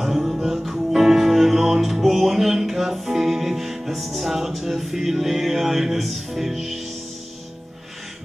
Halber Kuchen und Bohnenkaffee, das zarte Filet eines Fischs.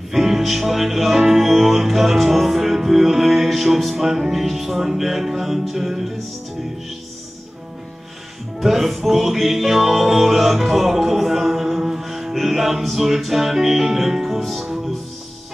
Wildschwein, Wildschweinragout und Kartoffelpüree schubst man nicht von der Kante des Tisches. Bœuf Bourguignon oder Coq Lamm Sultaninen Couscous,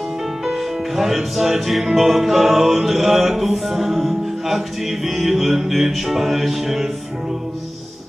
Kalbsalt im Bocker und Ragout aktivieren den Speichelfluss.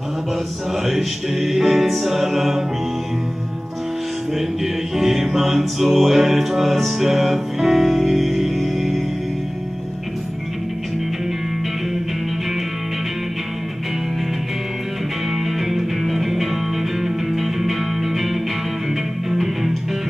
Aber sei stets alarmiert, wenn dir jemand so etwas serviert.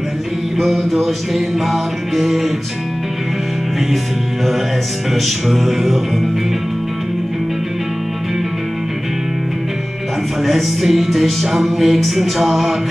Wenn Liebe durch den Magen geht, wie viele es beschwören. Dann verlässt sie dich am nächsten Tag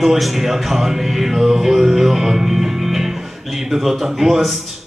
durch mehr Kanäle rühren. Liebe wird dann Wurst.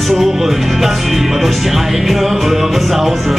Zurück. Lass lieber durch die eigene Röhre sausen.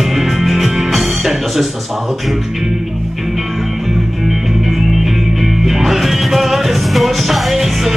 Denn das ist das wahre Glück. Liebe ist nur Scheiße.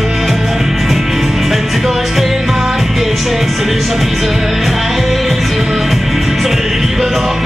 Wenn sie durch den Magen geht, schickst du dich auf diese Reise. So Liebe doch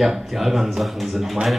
Ja, die albernen Sachen sind meine.